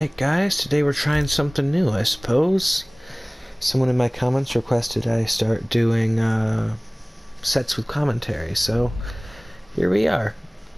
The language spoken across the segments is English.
Hey guys, today we're trying something new, I suppose. Someone in my comments requested I start doing uh, sets with commentary, so here we are.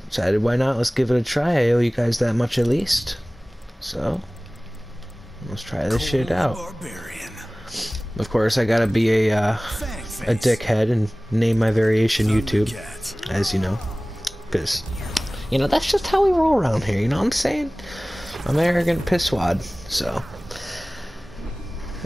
Decided why not, let's give it a try, I owe you guys that much at least. So, let's try this shit out. Of course, I gotta be a, uh, a dickhead and name my variation YouTube, as you know. Because, you know, that's just how we roll around here, you know what I'm saying? Arrogant pisswad, so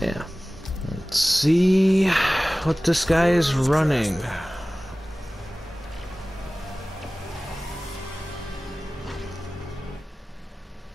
yeah. Let's see what this guy is running.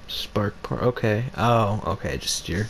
Spark pour. Okay. Oh, okay. Just your.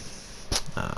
Oh.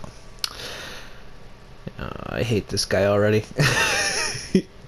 oh. I hate this guy already.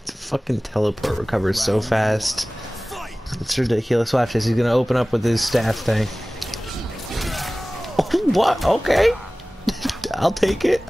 fucking teleport recovers so fast. It's ridiculous. Watch this. He's gonna open up with his staff thing. What? Okay. I'll take it.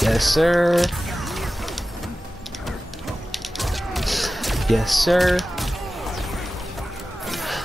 Yes, sir. Yes, sir.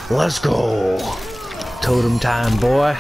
Let's go. Totem time, boy.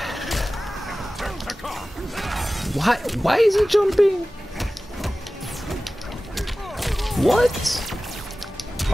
Why? Why is he jumping? What?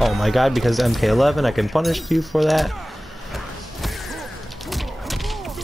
Oh my god, because MK11, I can punish you for that.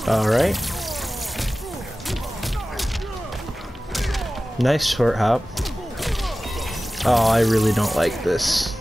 Alright. Nice short hop. Oh, I really don't like this.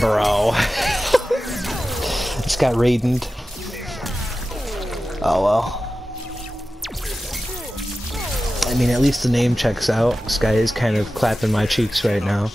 Bro. it's got Raidened. Oh well. I mean, at least the name checks out. This guy is kind of clapping my cheeks right now.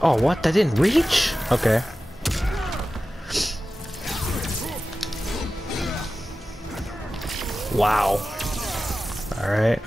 Oh, what? That didn't reach? Okay. Wow. Alright.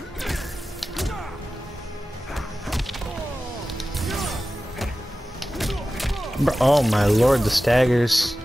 Oh my lord, the staggers.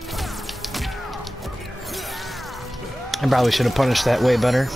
I probably should have punished that way better.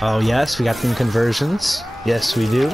Oh yes, we got them conversions. Yes, we do.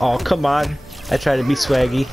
Oh, come on. I try to be swaggy.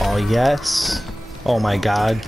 Oh, yes. Oh my god.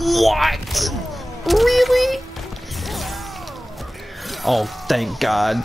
What? Really? Oh, thank god.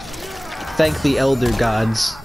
Thank the elder gods.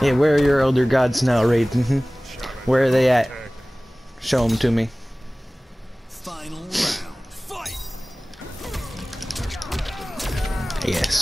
Hey, where are your elder gods now, Raiden? Hmm? Where are they at? Show them to me.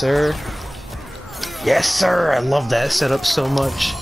Sir. Yes, sir. I love that setup so much.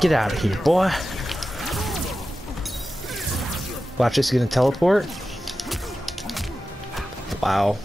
Get out of here, boy. Watch this, gonna teleport. Wow.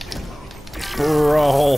Bro.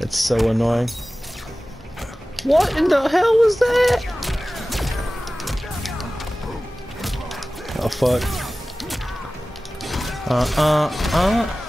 That's so annoying. What in the hell was that? Oh, fuck. Uh, uh, uh.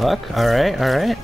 Fuck. Alright, alright.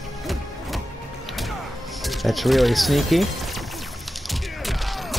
That's really sneaky.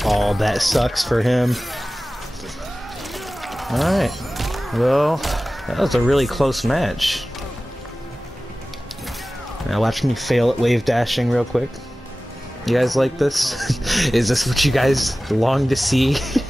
Oh, that sucks for him. Alright. Well, that was a really close match. Now watch me fail at wave dashing real quick. You guys like this? Is this what you guys long to see?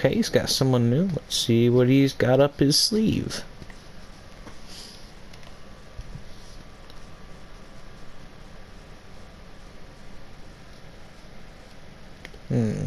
Okay, he's got someone new. Let's see what he's got up his sleeve. Hmm.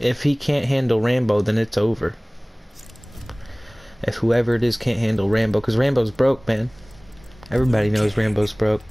If he can't handle Rambo, then it's over. If whoever it is can't handle Rambo, because Rambo's broke, man. Everybody knows Rambo's broke.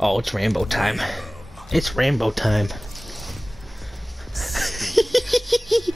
Oh, it's Rambo time. It's Rambo time.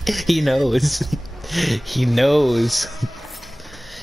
he knows. he knows.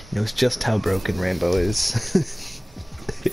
He knows just how broken Rambo is.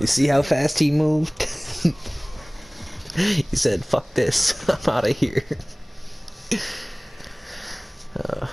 you see how fast he moved? he said, fuck this. I'm out of here. uh.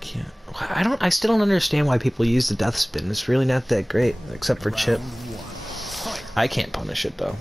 Can't. I don't. I still don't understand why people use the death spin. It's really not that great, except for Chip. Round one. Fight. I can't punish it though.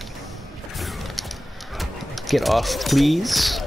Get off, please.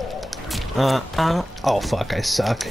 Uh, uh. Oh fuck, I suck.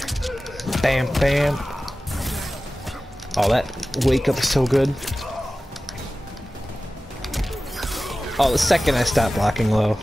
Bam, bam. Oh, that wake up is so good. Oh, the second I stop blocking low.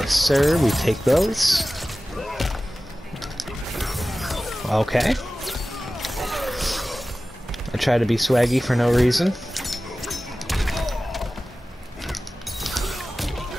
Yes, sir. We take those. Okay. I try to be swaggy for no reason.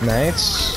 Nice.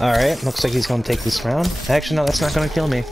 Alright, looks like he's gonna take this round. Actually, no, that's not gonna kill me.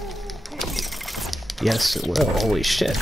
Yes, it will. Holy shit.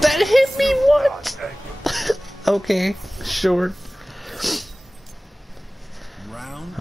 That hit me what? okay, sure.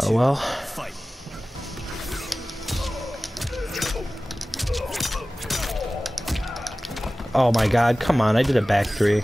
Oh well. Oh my god, come on, I did a back three.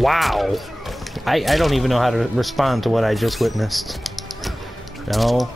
Wow. I, I don't even know how to respond to what I just witnessed. No.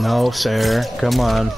No, sir. Come on.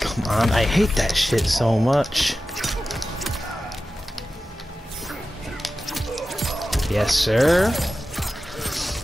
Come on, I hate that shit so much. Yes, sir.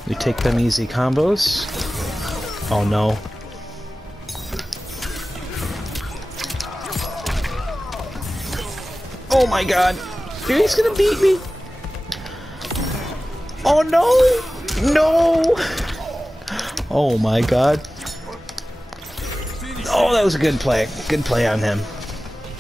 We take them easy combos. Oh no. Oh my god. Dude, he's gonna beat me. Oh no! No! Oh my god. Oh, that was a good play. Good play on him.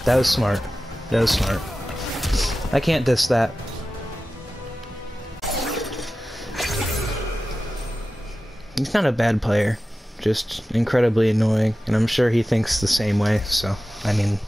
That was smart. That was smart. I can't diss that. He's not a bad player, just incredibly annoying, and I'm sure he thinks the same way, so, I mean,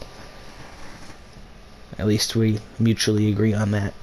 at least we mutually agree on that.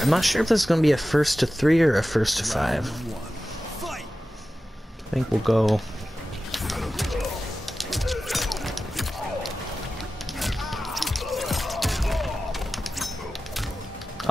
I'm not sure if this is going to be a first to three or a first to five. I think we'll go.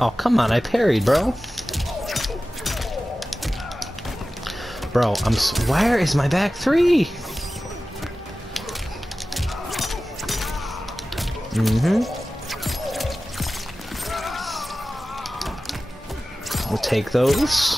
Oh, come on, I parried, bro. Bro, I'm. Where is my back three? Mm hmm. We'll take those.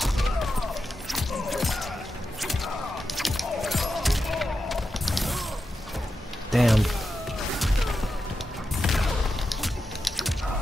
Damn.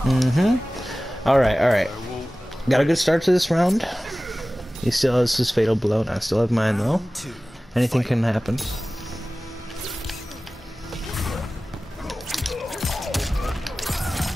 Mm-hmm. Alright, alright. Got a good start to this round. He still has his fatal blow. and I still have mine though. Anything can happen.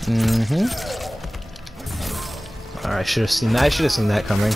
Mm-hmm. Alright, I should have seen that. I should have seen that coming.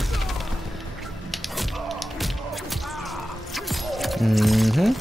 Mm-hmm.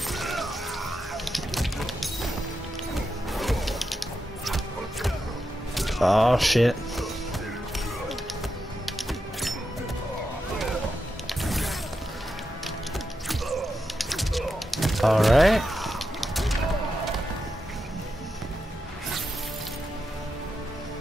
Oh shit. Alright.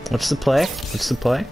What's the play? What's the play?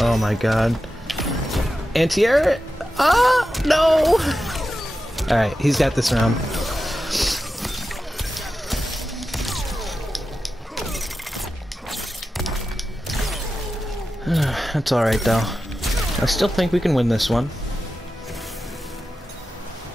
Oh my god. Anti-air? Ah, no! Alright, he's got this round. That's alright though. I still think we can win this one.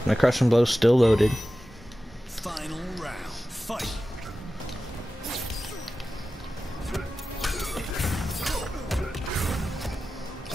My crushing blow's still loaded. Final round. Fight.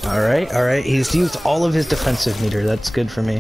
Alright, alright. He's used all of his defensive meter. That's good for me.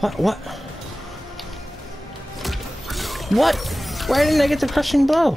What? What? What? Why didn't I get the crushing blow?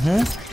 Mm-hmm.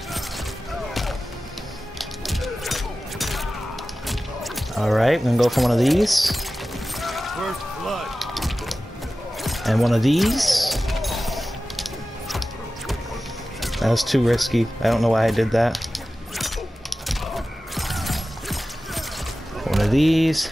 Alright, I'm gonna go for one of these. And one of these. That was too risky. I don't know why I did that. One of these.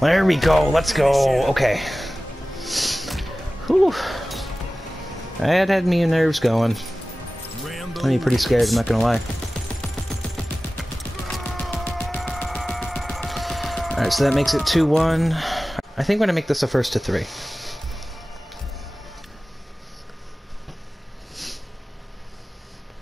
There we go. Let's go. Okay. Whew. That had me nerves going. I'm pretty scared, I'm not gonna lie. Alright, so that makes it 2-1. I think we're gonna make this a first to three.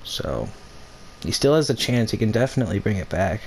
So, he still has a chance, he can definitely bring it back.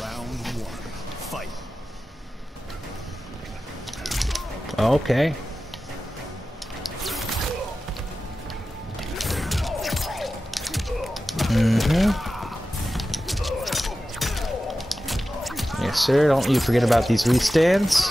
Round one. Fight. Okay. Mm-hmm. Yes, sir. Don't you forget about these withstands.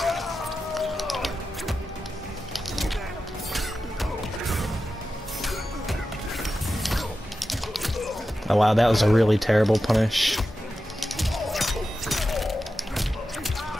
Oh wow, that was a really terrible punish.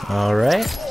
Alright.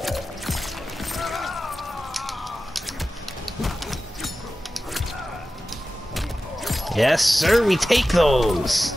Yes, sir, we take those.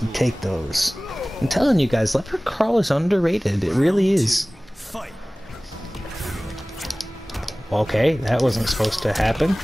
We take those. I'm telling you guys, Leopard Crawl is underrated. It really is. Okay, that wasn't supposed to happen.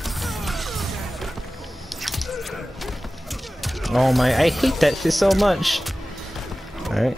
Oh my, I hate that shit so much. Alright.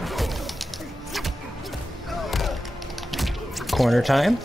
Corner time.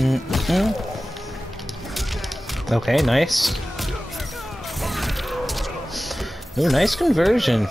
Mm-mm. Okay, nice. Ooh, nice conversion.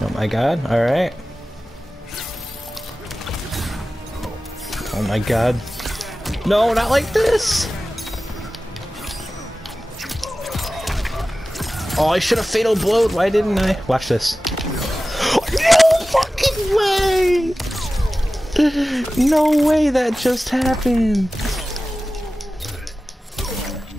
Oh my god, alright. Oh my god. No, not like this! Oh, I should have fatal blowed. Why didn't I? Watch this. No fucking way! No way that just happened.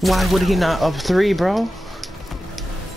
Why would he not up three, bro?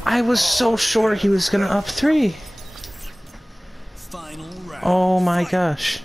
I was so sure he was gonna up three. Oh my gosh.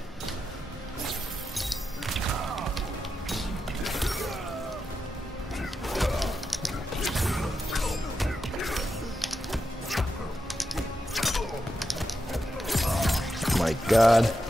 My god.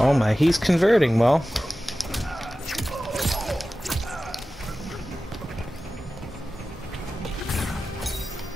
Oh my, he's converting well.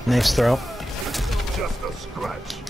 Nice throw. just a scratch.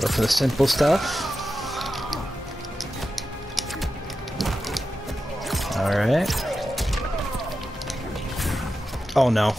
Go for the simple stuff. Alright. Oh no.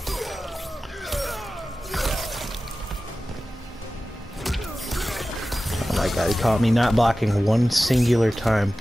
God, he caught me not blocking one singular time.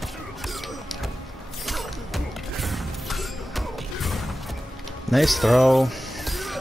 Nice throw.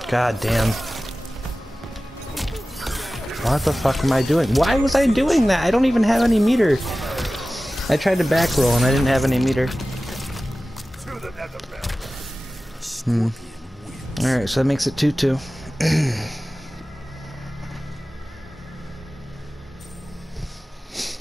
God damn. What the fuck am I doing? Why was I doing that? I don't even have any meter. I tried to back roll and I didn't have any meter. Hmm. Belt. Alright, so that makes it 2-2.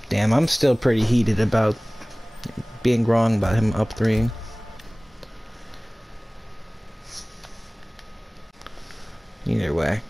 Damn, I'm still pretty heated about being wrong about him up 3 Either way.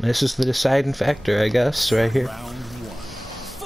This is the deciding factor, I guess, right here.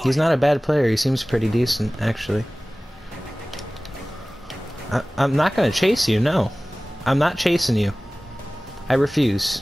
He's not a bad player. He seems pretty decent, actually. I, I'm not gonna chase you. No, I'm not chasing you. I refuse.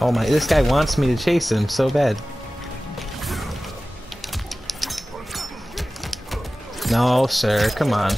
Oh my! This guy wants me to chase him so bad. No, sir, come on.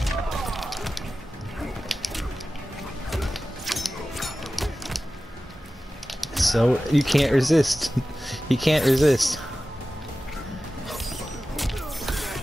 So, you can't resist. You can't resist.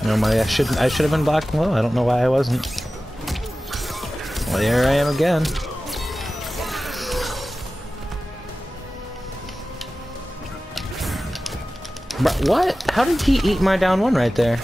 No, my I should I should have been blocking low. I don't know why I wasn't. Well, there I am again. What? How did he eat my down one right there?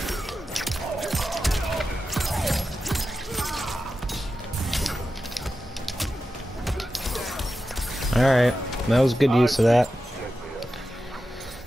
Alright, that was good use of that.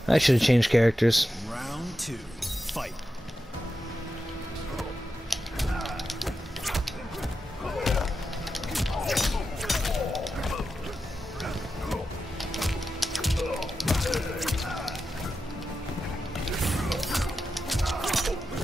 I should have changed characters.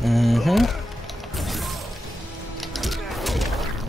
Mm-hmm.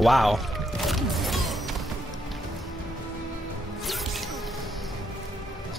Wow.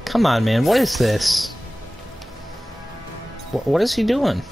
Come on, man. What is this? Wh- what is he doing?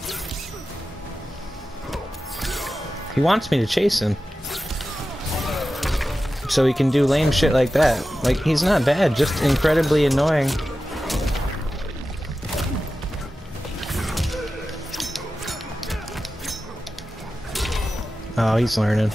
He wants me to chase him. So he can do lame shit like that. Like, he's not bad, just incredibly annoying. Oh, he's learning.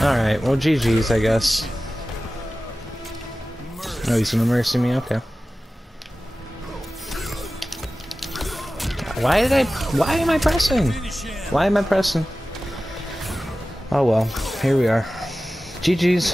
Alright, well GG's I guess. Oh, he's gonna mercy me? Okay. Why did I... Why am I pressing? Why am I pressing? Oh well, here we are. GG's.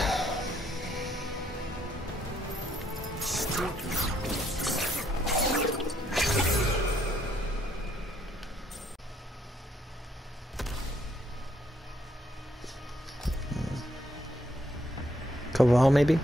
Maybe?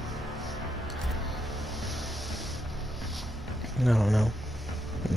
I don't know.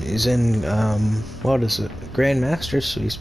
He's in, um, what is it? Grandmasters, so he's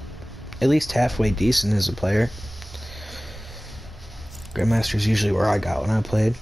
at least halfway decent as a player. Grandmaster's usually where I got when I played.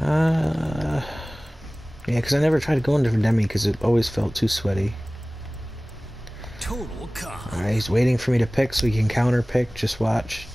Uh, yeah, because I never tried to go into Demi because it always felt too sweaty. Alright, he's waiting for me to pick so he can counter pick. Just watch.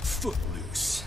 Footloose.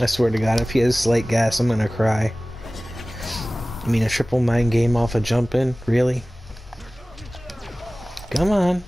I swear to God, if he has slight gas, I'm gonna cry. I mean, a triple mind game off a jump in? Really? Come on.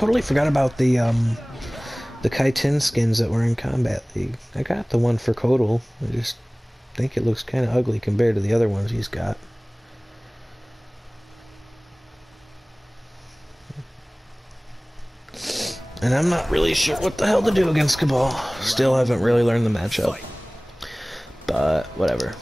Totally forgot about the um the Kaitin skins that were in Kombat League. I got the one for Kotal. I just think it looks kind of ugly compared to the other ones he's got. And I'm not really sure what the hell to do against Kabal. Still haven't really learned the matchup. But whatever.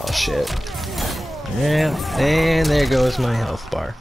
Oh shit. Yeah, and there goes my health bar.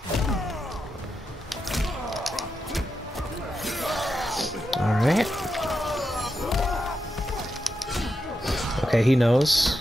Alright. Okay, he knows.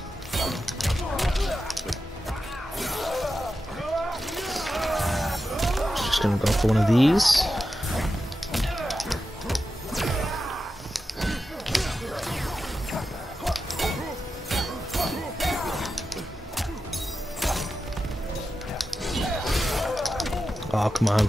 Just gonna go for one of these. Oh, come on.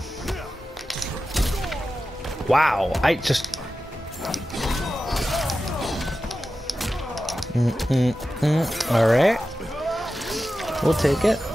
Wow, I just... Alright. We'll take it.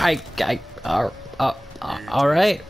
I... I... Uh, Alright.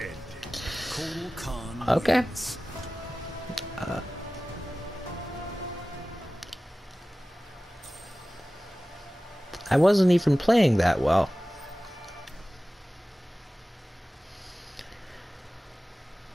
Okay. I wasn't even playing that well.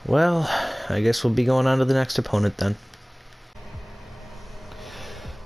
Well, I guess we'll be going on to the next opponent then.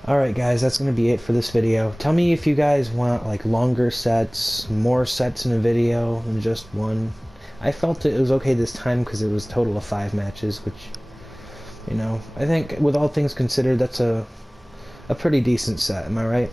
Alright guys, that's going to be it for this video. Tell me if you guys want like longer sets, more sets in a video than just one. I felt it was okay this time because it was total of five matches, which, you know, I think with all things considered, that's a, a pretty decent set, am I right?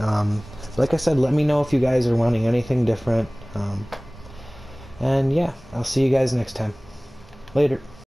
Um, like I said, let me know if you guys are wanting anything different. Um, and yeah, I'll see you guys next time. Later.